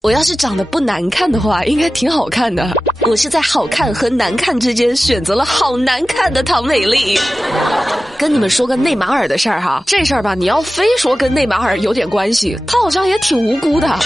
我要是长得不难看的话，应该挺好看的。我是在好看和难看之间选择了好难看的唐美丽。跟你们说个内马尔的事儿哈，这事儿吧，你要非说跟内马尔有点关系，他好像也挺无辜的。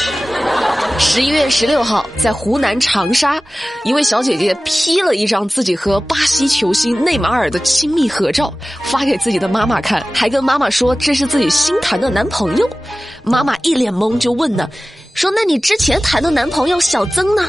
十一月十六号，在湖南长沙，一位小姐姐 P 了一张自己和巴西球星内马尔的亲密合照，发给自己的妈妈看，还跟妈妈说这是自己新谈的男朋友。妈妈一脸懵，就问呢。说：“那你之前谈的男朋友小曾呢？”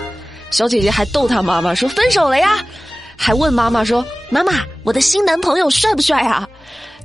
小姐姐还逗她妈妈说：“分手了呀。”还问妈妈说：“妈妈，我的新男朋友帅不帅啊？”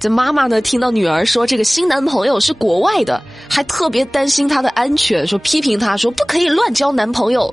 这妈妈呢，听到女儿说这个新男朋友是国外的，还特别担心他的安全，说批评他说不可以乱交男朋友。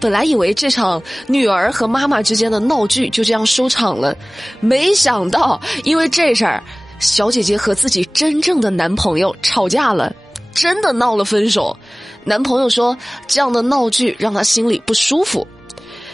本来以为这场女儿和妈妈之间的闹剧就这样收场了，没想到因为这事儿，小姐姐和自己真正的男朋友吵架了。真的闹了分手，男朋友说这样的闹剧让她心里不舒服，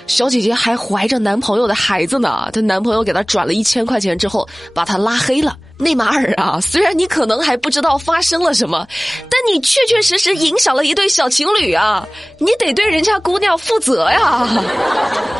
小姐姐还怀着男朋友的孩子呢，她男朋友给她转了一千块钱之后，把她拉黑了。内马尔啊，虽然你可能还不知道发生了什么，但你确确实实影响了一对小情侣啊！你得对人家姑娘负责呀。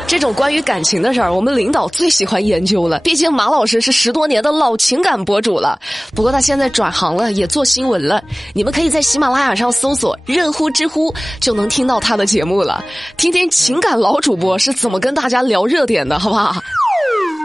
这种关于感情的事儿，我们领导最喜欢研究了。毕竟马老师是十多年的老情感博主了，不过他现在转行了，也做新闻了。你们可以在喜马拉雅上搜索“任乎知乎”，就能听到他的节目了，听听情感老主播是怎么跟大家聊热点的，好不好？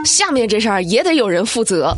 下面这事儿也得有人负责。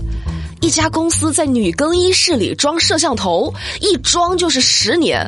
一家公司在女更衣室里装摄像头，一装就是十年。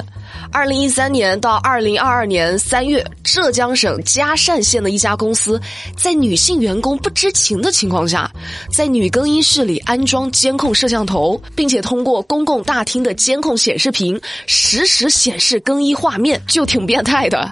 二零一三年到二零二二年三月，浙江省嘉善县的一家公司，在女性员工不知情的情况下，在女更衣室里安装监控摄像头，并且通过公共大厅的监控显示屏实时显示更衣画面，就挺变态的。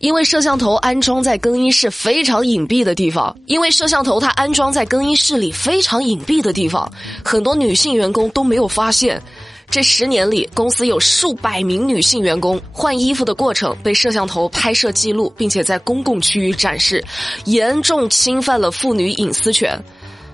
因为摄像头安装在更衣室非常隐蔽的地方，因为摄像头它安装在更衣室里非常隐蔽的地方，很多女性员工都没有发现。这十年里，公司有数百名女性员工换衣服的过程被摄像头拍摄记录，并且在公共区域展示，严重侵犯了妇女隐私权。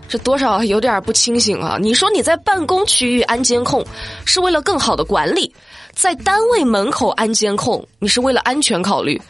这多少有点不清醒啊！你说你在办公区域安监控，是为了更好的管理；在单位门口安监控，你是为了安全考虑。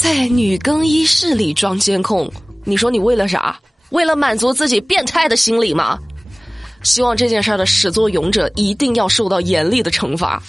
在女更衣室里装监控，你说你为了啥？为了满足自己变态的心理吗？希望这件事儿的始作俑者一定要受到严厉的惩罚。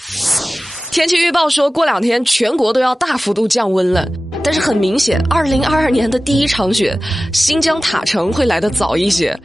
天气预报说过两天全国都要大幅度降温了，但是很明显，二零二二年的第一场雪，新疆塔城会来的早一些。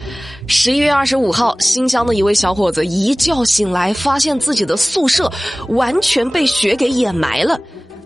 十一月二十五号，新疆的一位小伙子一觉醒来，发现自己的宿舍完全被雪给掩埋了。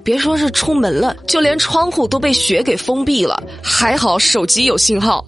别说是出门了，就连窗户都被雪给封闭了。还好手机有信号，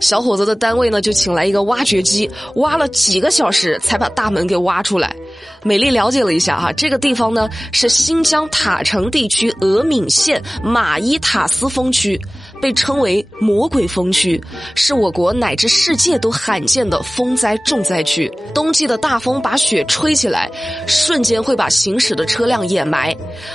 小伙子的单位呢就请来一个挖掘机，挖了几个小时才把大门给挖出来。美丽了解了一下哈，这个地方呢是新疆塔城地区额敏县玛依塔斯风区。被称为“魔鬼风区”，是我国乃至世界都罕见的风灾重灾区。冬季的大风把雪吹起来，瞬间会把行驶的车辆掩埋。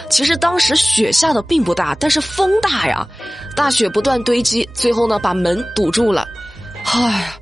其实当时雪下的并不大，但是风大呀，大雪不断堆积，最后呢把门堵住了。哎，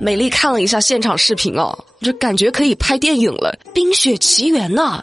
美丽看了一下现场视频哦，这感觉可以拍电影了，《冰雪奇缘》呐！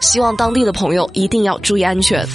希望当地的朋友一定要注意安全。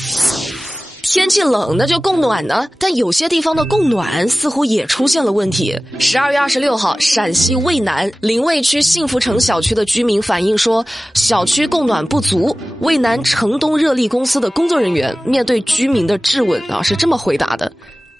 天气冷，那就供暖呢。但有些地方的供暖似乎也出现了问题。十二月二十六号，陕西渭南临渭区幸福城小区的居民反映说，小区供暖不足。渭南城东热力公司的工作人员面对居民的质问啊，是这么回答的：“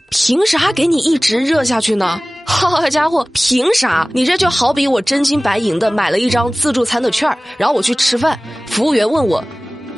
凭啥给你一直热下去呢？好家伙，凭啥？你这就好比我真金白银的买了一张自助餐的券儿然后我去吃饭，服务员问我。”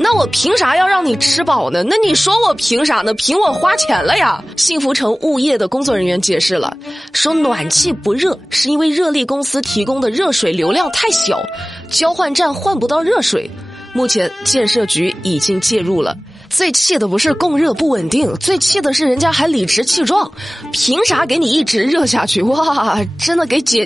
那我凭啥要让你吃饱呢？那你说我凭啥呢？凭我花钱了呀！幸福城物业的工作人员解释了，说暖气不热是因为热力公司提供的热水流量太小，交换站换不到热水。目前建设局已经介入了。最气的不是供热不稳定，最气的是人家还理直气壮，凭啥给你一直热下去？哇，真的给姐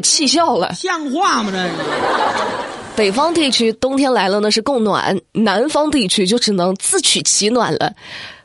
气笑了，像话吗？这个。北方地区冬天来了呢是供暖，南方地区就只能自取其暖了。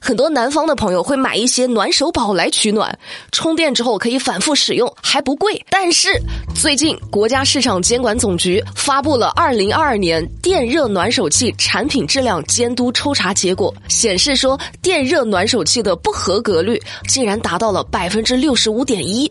很多南方的朋友会买一些暖手宝来取暖，充电之后可以反复使用，还不贵。但是最近国家市场监管总局发布了二零二二年电热暖手器产品质量监督抽查结果，显示说电热暖手器的不合格率竟然达到了百分之六十五点一。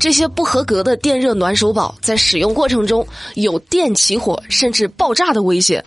这些不合格的电热暖手宝在使用过程中有电起火甚至爆炸的危险，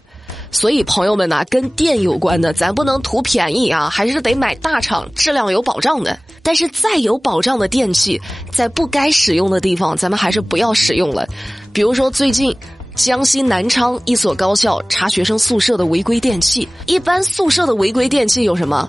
所以朋友们呐，跟电有关的咱不能图便宜啊，还是得买大厂质量有保障的。但是再有保障的电器，在不该使用的地方，咱们还是不要使用了。比如说最近江西南昌一所高校查学生宿舍的违规电器，一般宿舍的违规电器有什么？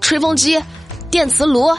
吹风机、电磁炉。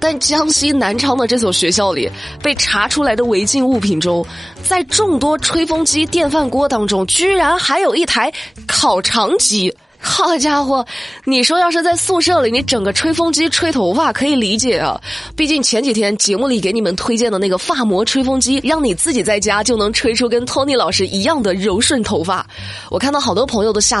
但江西南昌的这所学校里被查出来的违禁物品中，在众多吹风机、电饭锅当中，居然还有一台烤肠机。好家伙，你说要是在宿舍里，你整个吹风机吹头发可以理解啊。毕竟前几天节目里给你们推荐的那个发膜吹风机，让你自己在家就能吹出跟 Tony 老师一样的柔顺头发。我看到好多朋友都下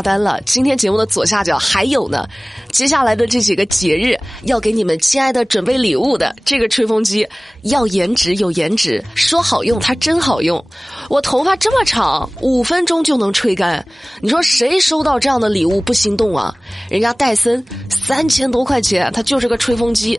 单了。今天节目的左下角还有呢。接下来的这几个节日要给你们亲爱的准备礼物的这个吹风机，要颜值有颜值，说好用它真好用。我头发这么长，五分钟就能吹干。你说谁收到这样的礼物？不心动啊！人家戴森三千多块钱，它就是个吹风机，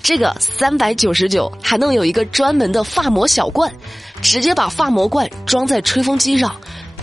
这个三百九十九还能有一个专门的发膜小罐，直接把发膜罐装在吹风机上，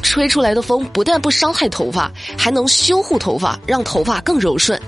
吹出来的风不但不伤害头发，还能修护头发，让头发更柔顺。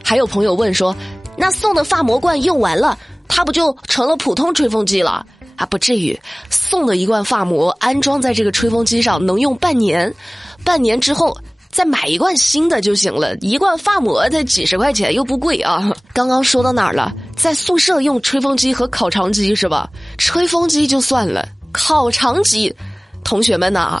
还有朋友问说，那送的发膜罐用完了，它不就成了普通吹风机了？啊，不至于，送的一罐发膜安装在这个吹风机上能用半年，半年之后。再买一罐新的就行了，一罐发膜才几十块钱，又不贵啊。刚刚说到哪儿了？在宿舍用吹风机和烤肠机是吧？吹风机就算了，烤肠机，同学们呐，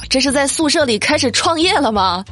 这是在宿舍里开始创业了吗？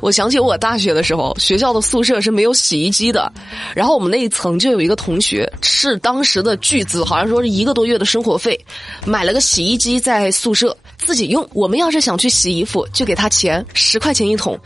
我想起我大学的时候，学校的宿舍是没有洗衣机的，然后我们那一层就有一个同学，是当时的巨资，好像说是一个多月的生活费，买了个洗衣机在宿舍自己用。我们要是想去洗衣服，就给他钱，十块钱一桶，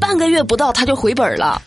半个月不到他就回本了。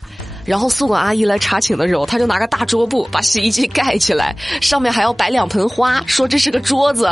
然后宿管阿姨来查寝的时候，他就拿个大桌布把洗衣机盖起来，上面还要摆两盆花，说这是个桌子。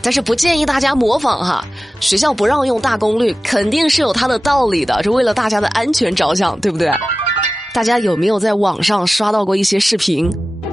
但是不建议大家模仿哈，学校不让用大功率，肯定是有它的道理的，是为了大家的安全着想，对不对？大家有没有在网上刷到过一些视频，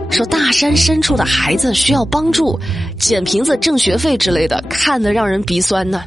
说大山深处的孩子需要帮助，捡瓶子挣学费之类的，看得让人鼻酸呢？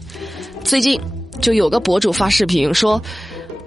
最近就有个博主发视频说，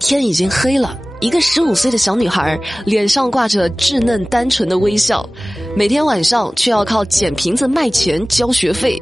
天已经黑了。一个十五岁的小女孩，脸上挂着稚嫩单纯的微笑，每天晚上却要靠捡瓶子卖钱交学费。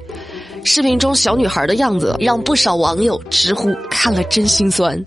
视频中小女孩的样子让不少网友直呼看了真心酸。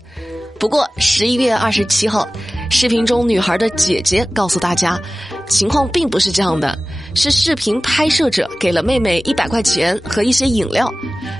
不过十一月二十七号，视频中女孩的姐姐告诉大家，情况并不是这样的。是视频拍摄者给了妹妹一百块钱和一些饮料，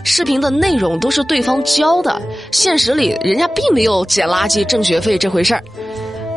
视频的内容都是对方教的，现实里人家并没有捡垃圾挣学费这回事儿。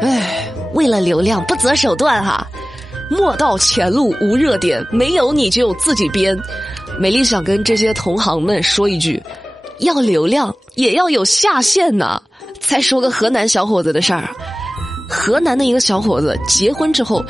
唉，为了流量不择手段哈，莫道前路无热点，没有你就自己编。美丽想跟这些同行们说一句：要流量也要有下限呐。再说个河南小伙子的事儿，河南的一个小伙子结婚之后，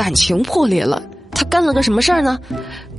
感情破裂了。他干了个什么事儿呢？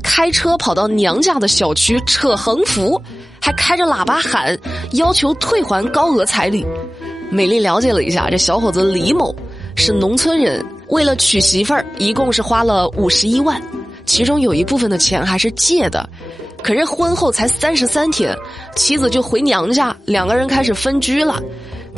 开车跑到娘家的小区扯横幅，还开着喇叭喊，要求退还高额彩礼。美丽了解了一下，这小伙子李某是农村人，为了娶媳妇儿，一共是花了五十一万，其中有一部分的钱还是借的。可是婚后才三十三天，妻子就回娘家，两个人开始分居了。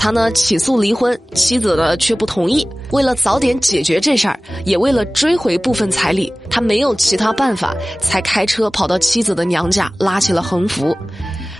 他呢起诉离婚，妻子呢却不同意。为了早点解决这事儿，也为了追回部分彩礼，他没有其他办法，才开车跑到妻子的娘家拉起了横幅。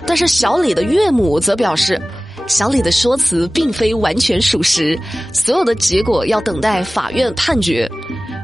但是小李的岳母则表示，小李的说辞并非完全属实，所有的结果要等待法院判决。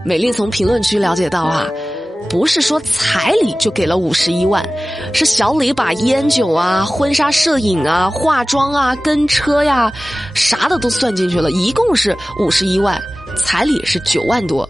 美丽从评论区了解到啊。不是说彩礼就给了五十一万，是小李把烟酒啊、婚纱摄影啊、化妆啊、跟车呀，啥的都算进去了，一共是五十一万，彩礼是九万多。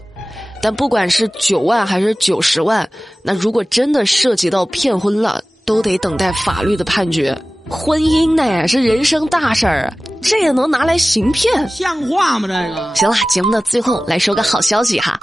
但不管是九万还是九十万，那如果真的涉及到骗婚了，都得等待法律的判决。婚姻呢是人生大事儿，这也能拿来行骗？像话吗？这个行了，节目的最后来说个好消息哈。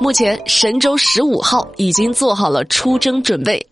目前神舟十五号已经做好了出征准备，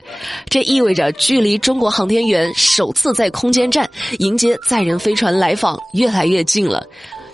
这意味着距离中国航天员首次在空间站迎接载人飞船来访越来越近了，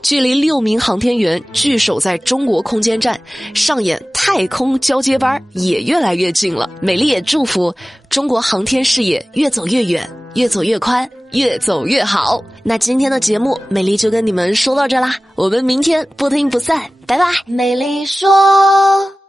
距离六名航天员聚首在中国空间站上演太空交接班也越来越近了。美丽也祝福中国航天事业越走越远，越走越宽，越走越好。那今天的节目，美丽就跟你们说到这啦，我们明天不听不散。拜拜，美丽说。